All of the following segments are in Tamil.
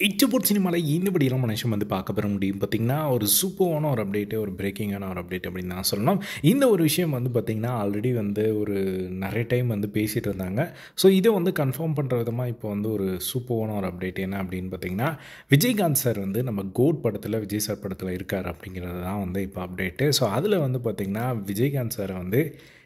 இச்சப்பூர் சினிமாவில் இன்னபடியெல்லாம் மனுஷன் வந்து பார்க்க பெற முடியும். பார்த்திங்கன்னா ஒரு சூப்பரான ஒரு அப்டேட்டு ஒரு பிரேக்கிங்கான ஒரு அப்டேட் அப்படின்னு நான் சொல்லணும். இந்த ஒரு விஷயம் வந்து பார்த்திங்கன்னா ஆல்ரெடி வந்து ஒரு நிறைய டைம் வந்து பேசிகிட்டு இருந்தாங்க. ஸோ இதை வந்து கன்ஃபார்ம் பண்ணுற விதமாக இப்போ வந்து ஒரு சூப்பரான ஒரு அப்டேட் என்ன அப்படின்னு பார்த்திங்கன்னா விஜயகாந்த் சார் வந்து நம்ம கோட் படத்தில் விஜய் சார் படத்தில் இருக்கார் அப்படிங்கிறது தான் வந்து இப்போ அப்டேட்டு ஸோ அதில் வந்து பார்த்திங்கன்னா விஜயகாந்த் சாரை வந்து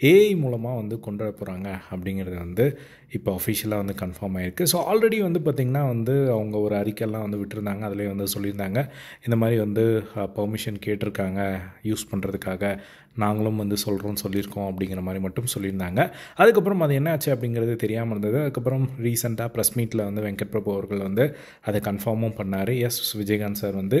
ஏஐ மூலமாக வந்து கொண்டு வர போகிறாங்க அப்படிங்கிறது வந்து இப்போ அஃபிஷியலாக வந்து கன்ஃபார்ம் ஆகிருக்கு ஸோ ஆல்ரெடி வந்து பார்த்திங்கன்னா வந்து அவங்க ஒரு அறிக்கையெல்லாம் வந்து விட்டுருந்தாங்க. அதிலே வந்து சொல்லியிருந்தாங்க. இந்த மாதிரி வந்து பர்மிஷன் கேட்டிருக்காங்க. யூஸ் பண்ணுறதுக்காக நாங்களும் வந்து சொல்கிறோம் சொல்லியிருக்கோம் அப்படிங்கிற மாதிரி மட்டும் சொல்லியிருந்தாங்க. அதுக்கப்புறம் அது என்ன ஆச்சு அப்படிங்கிறது தெரியாமல் இருந்தது. அதுக்கப்புறம் ரீசெண்டாக ப்ரெஸ் மீட்டில் வந்து வெங்கட் பிரபு அவர்கள் வந்து அதை கன்ஃபார்மும் பண்ணார். எஸ் விஜயகாந்த் சார் வந்து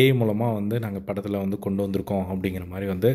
ஏஐ மூலமாக வந்து நாங்கள் படத்தில் வந்து கொண்டு வந்திருக்கோம் அப்படிங்கிற மாதிரி வந்து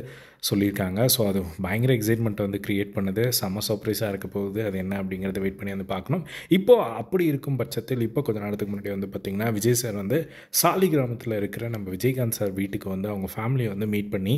சொல்லியிருக்காங்க. ஸோ அது பயங்கர எக்ஸைட்மெண்ட்டை வந்து க்ரியேட் பண்ணுது. செம்ம சர்ப்ரைஸாக இருக்க போகுது. அது என்ன அப்படிங்கிறத வெயிட் பண்ணி வந்து பார்க்கணும். இப்போது அப்படி இருக்கும் பட்சத்தில் இப்போ கொஞ்சம் நேரத்துக்கு முன்னாடி வந்து பார்த்திங்கன்னா விஜய் சார் வந்து சாலி கிராமத்தில் இருக்கிற நம்ம விஜயகாந்த் சார் வீட்டுக்கு வந்து அவங்க ஃபேமிலியை வந்து மீட் பண்ணி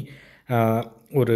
ஒரு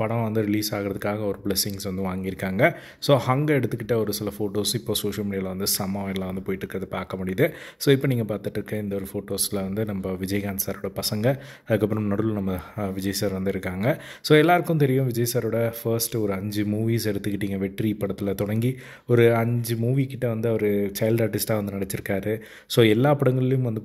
படம் வந்து ரிலீஸ் ஆகிறதுக்காக ஒரு பிளெஸ்ஸிங்ஸ் வந்து வாங்கியிருக்காங்க. ஸோ அங்கே எடுத்துக்கிட்ட ஒரு சில ஃபோட்டோஸ் இப்போ சோஷியல் மீடியாவில் வந்து செம்ம எல்லாம் வந்து போயிட்டு இருக்கிறது பார்க்க முடியுது. ஸோ இப்போ நீங்கள் பார்த்துட்டு இருக்க இந்த ஒரு ஃபோட்டோஸில் வந்து நம்ம விஜயகாந்த் சாரோட பசங்க அதுக்கப்புறம் நடுவில் நம்ம விஜய் சார் வந்து இருக்காங்க. ஸோ எல்லாருக்கும் தெரியும் விஜய் சாரோட ஃபர்ஸ்ட் ஒரு அஞ்சு மூவிஸ் எடுத்துக்கிட்டிங்க. வெற்றி படத்தில் தொடங்கி ஒரு அஞ்சு மூவி கிட்டே வந்து அவர் சைல்டு ஆர்டிஸ்ட்டாக வந்து நடிச்சிருக்காரு. ஸோ எல்லா படங்கள்லையும் வந்து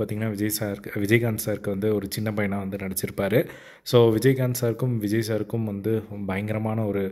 பார்த்திங்கன்னா விஜய் சார் விஜயகாந்த் சாருக்கு வந்து ஒரு சின்ன பையனாக வந்து நடிச்சிருப்பார். ஸோ விஜயகாந்த் சாருக்கும் விஜய் சாருக்கும் வந்து பயங்கரமான ஒரு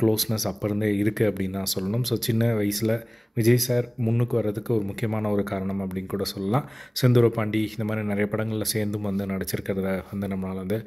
க்ளோஸ்னஸ் அப்போ இருந்தே இருக்குது அப்படின்னு தான் சொல்லணும். ஸோ சின்ன வயசில் விஜய் சார் முன்னுக்கு வர்றதுக்கு ஒரு முக்கியமான ஒரு காரணம் அப்படின்னு கூட சொல்லலாம். செந்தூர பாண்டி இந்த மாதிரி நிறைய படங்களில் சேர்ந்தும் வந்து நடிச்சிருக்கிறத வந்து நம்மளால் வந்து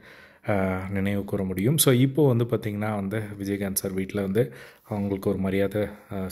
நினைவு கூற முடியும். ஸோ இப்போது வந்து பார்த்திங்கன்னா வந்து விஜயகாந்த் சார் வீட்டில் வந்து அவங்களுக்கு ஒரு மரியாதை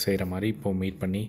செய்கிற மாதிரி இப்போது மீட் பண்ணி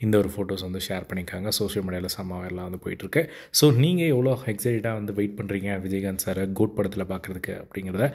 இந்த ஒரு ஃபோட்டோஸ் வந்து ஷேர் பண்ணிக்காங்க சோஷியல் மீடியாவில் சம்மாவெல்லாம் எல்லாம் வந்து போயிட்டுருக்கு. ஸோ நீங்கள் எவ்வளோ எக்ஸைட்டாக வந்து வெயிட் பண்ணுறீங்க விஜயகாந்த் சாரை கோட் படத்தில் பார்க்குறதுக்கு அப்படிங்கிறத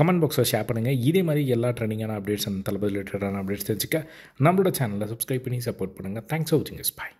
கமெண்ட் பாக்ஸில் ஷேர் பண்ணுங்கள் இதே மாதிரி எல்லா ட்ரெண்டிங்கான அப்டேட்ஸ் அந்த தளபதி ரிலேட்டடான அப்டேட்ஸ் தெரிஞ்சுக்க நம்மளோட சேனலில் சப்ஸ்கிரைப் பண்ணி சப்போர்ட் பண்ணுங்கள் தேங்க்ஸ் ஃபார் வாட்சிங் பாய்